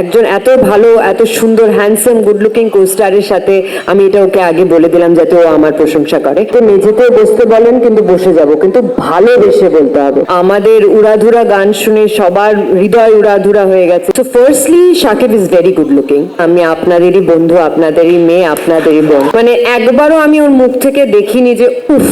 একজন এত ভালো এত সুন্দর হ্যান্ডসাম গুড লুকিং কোস্টারের সাথে আমি এটা ওকে আগে বলে দিলাম যাতে ও আমার প্রশংসা করে। তো মেঝেতে বসতে বলেন কিন্তু বসে যাব। কিন্তু ভালোবেসে বলতে হবে। আমাদের উড়াধুরা গান শুনে সবার হৃদয় উড়াধুরা হয়ে গেছে। তো firstly Shakib is very good looking আমি আপনাদেরই বন্ধু আপনাদেরই মেয়ে আপনাদেরই বোন। মানে একবারও আমি ওর মুখ থেকে দেখিনি যে উফ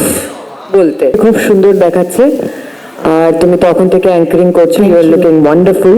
বলতে। খুব সুন্দর দেখাচ্ছে। আর তুমি তখন থেকে অ্যাঙ্কারিং করছ। ইউ আর লুকিং ওয়ান্ডারফুল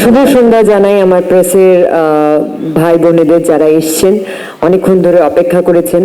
শুভ সন্ধ্যা জানাই আমার প্রেসের ভাই বোনেদের যারা এসছেন। অনেকক্ষণ ধরে অপেক্ষা করেছেন।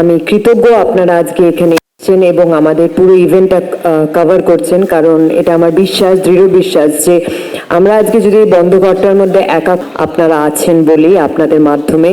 আমি কৃতজ্ঞ আপনারা আজকে এখানে এসছেন এবং আমাদের পুরো ইভেন্টটা কভার করছেন। কারণ এটা আমার বিশ্বাস, দৃঢ় বিশ্বাস যে আমরা আজকে যদি বন্ধ ঘরটার মধ্যে একা আপনারা আছেন বলেই আপনাদের মাধ্যমে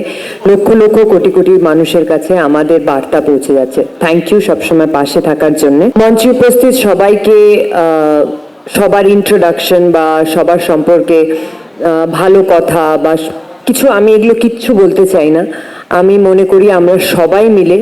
লক্ষ লক্ষ কোটি কোটি মানুষের কাছে আমাদের বার্তা পৌঁছে যাচ্ছে। থ্যাংক ইউ সবসময় পাশে থাকার জন্য। মঞ্চে উপস্থিত সবাইকে সবার ইন্ট্রোডাকশন বা সবার সম্পর্কে ভালো কথা বা কিছু আমি এগুলো কিচ্ছু বলতে চাই না। আমি মনে করি আমরা সবাই মিলে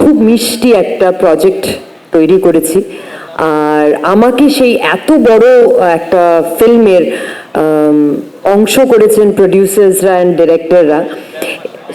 খুব মিষ্টি একটা প্রজেক্ট তৈরি করেছি। আর আমাকে সেই এত বড় একটা ফিল্মের অংশ করেছেন প্রডিউসার্সরা অ্যান্ড ডিরেক্টররা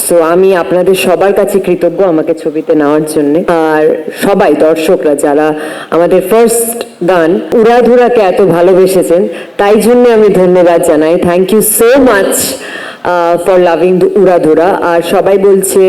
সো আমি আপনাদের সবার কাছে কৃতজ্ঞ আমাকে ছবিতে নেওয়ার জন্য। আর সবাই, দর্শকরা, যারা আমাদের ফার্স্ট গান। উড়াধুরাকে এত ভালোবেসেছেন, তাই জন্য আমি ধন্যবাদ জানাই। Thank you so much for loving Uradhura. আর সবাই বলছে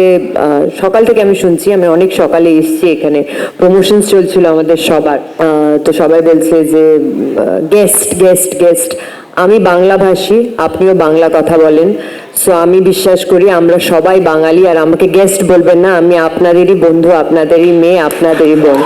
সকাল থেকে আমি শুনছি, আমি অনেক সকালে এসছি এখানে। প্রমোশনস চলছিল আমাদের সবার। তো সবাই বলছে যে গেস্ট গেস্ট গেস্ট আমি বাংলাভাষী, আপনিও বাংলা কথা বলেন। সো আমি বিশ্বাস করি আমরা সবাই বাঙালি, আর আমাকে গেস্ট বলবেন না, আমি আপনাদেরই বন্ধু, আপনাদেরই মেয়ে, আপনাদেরই বোন।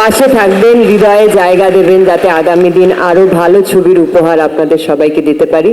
পাশে থাকবেন, হৃদয়ে জায়গা দেবেন যাতে আগামী দিন আরও ভালো ছবির উপহার আপনাদের সবাইকে দিতে পারি।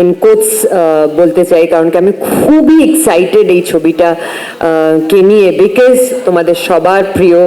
ইন কোটস বলতে চাই, কারণ কি আমি খুবই এক্সাইটেড এই ছবিটা কে নিয়ে বিকজ তোমাদের সবার প্রিয়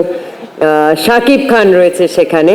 শাকিব খান রয়েছে সেখানে।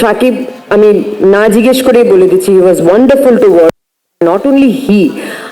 শাকিব আমি না জিজ্ঞেস করেই বলে দিচ্ছি he was wonderful to work not only he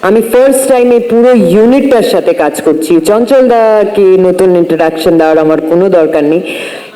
আমি ফার্স্ট টাইমে পুরো ইউনিটটার সাথে কাজ করছি। চঞ্চল দাকে নতুন ইন্ট্রোডাকশন দেওয়ার আমার কোনো দরকার নেই।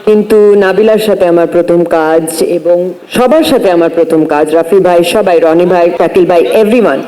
কিন্তু নাবিলার সাথে আমার প্রথম কাজ এবং সবার সাথে আমার প্রথম কাজ, রাফি ভাই, সবাই, রনি ভাই, শাকিল ভাই এভরিওয়ান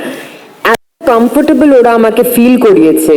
এত কমফোর্টেবল ওরা আমাকে ফিল করিয়েছে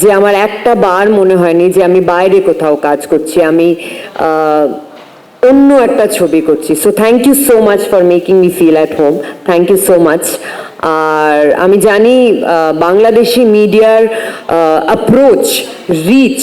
যে আমার একটা বার মনে হয়নি যে আমি বাইরে কোথাও কাজ করছি, আমি অন্য একটা ছবি করছি। So thank you so much for making me feel at home thank you so much আর আমি জানি বাংলাদেশি মিডিয়ার অ্যাপ্রোচ রিচ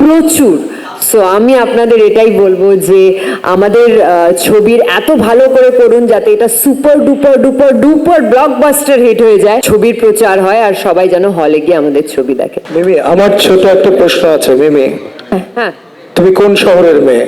প্রচুর। সো আমি আপনাদের এটাই বলব যে আমাদের ছবির এত ভালো করে করুন যাতে এটা super duper duper duper blockbuster hit হয়ে যায়। ছবির প্রচার হয় আর সবাই যেন হলে গিয়ে আমাদের ছবি দেখে। মিমি আমার ছোট একটা প্রশ্ন আছে মিমি। হ্যাঁ। তুমি কোন শহরের মেয়ে?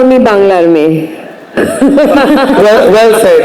আমি বাংলার মেয়ে। Well said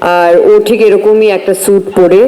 আর ও ঠিক এরকমই একটা স্যুট পরে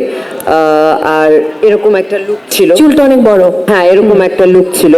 আর এরকম একটা লুক ছিল। চুলটা অনেক বড়। হ্যাঁ এরকম একটা লুক ছিল।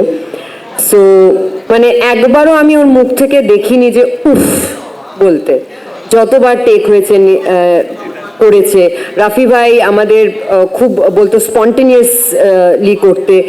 সো মানে একবারও আমি ওর মুখ থেকে দেখিনি যে উফ বলতে। যতবার টেক হয়েছে করেছে। রাফি ভাই আমাদের খুব বলতো স্পন্টেনিয়াসলি করতে।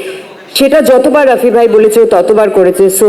সেটা যতবার রাফি ভাই বলেছে ততবার করেছে। সো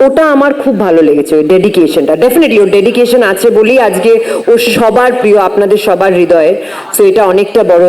ওটা আমার খুব ভালো লেগেছে, ওই ডেডিকেশনটা ডেফিনেটলি ওর ডেডিকেশন আছে বলেই আজকে ও সবার প্রিয়, আপনাদের সবার হৃদয়ে সো এটা অনেকটা বড়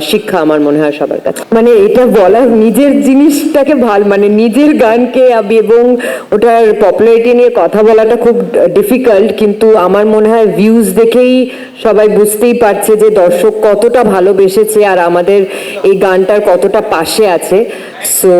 শিক্ষা আমার মনে হয় সবার কাছে। মানে এটা বলা নিজের জিনিসটাকে ভালো মানে নিজের গানকে আবি- এবং ওটার পপুলারিটি নিয়ে কথা বলাটা খুব ডিফিকাল্ট কিন্তু আমার মনে হয় ভিউজ দেখেই সবাই বুঝতেই পারছে যে দর্শক কতটা ভালোবেসেছে আর আমাদের এই গানটার কতটা পাশে আছে। সো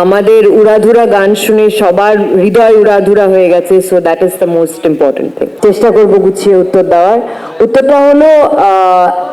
আমাদের উড়াধুরা গান শুনে সবার হৃদয় উড়াধুরা হয়ে গেছে so that is the most important thing চেষ্টা করব গুছিয়ে উত্তর দেওয়ার। উত্তরটা হলো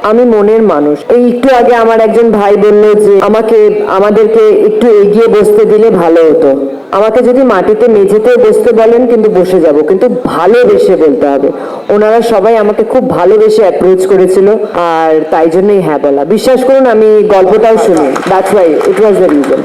আমি মনের মানুষ। এই একটু আগে আমার একজন ভাই বলল যে, আমাকে, আমাদেরকে একটু এগিয়ে বসতে দিলে ভালো হতো। আমাকে যদি মাটিতে মেঝেতে বসতে বলেন, কিন্তু বসে যাব। কিন্তু ভালোবেসে বলতে হবে। ওনারা সবাই আমাকে খুব ভালোবেসে অ্যাপ্রোচ করেছিল, আর তাই জন্যই হ্যাঁ বলা। বিশ্বাস করুন, আমি গল্পটাও শুনি। That's why it was the reason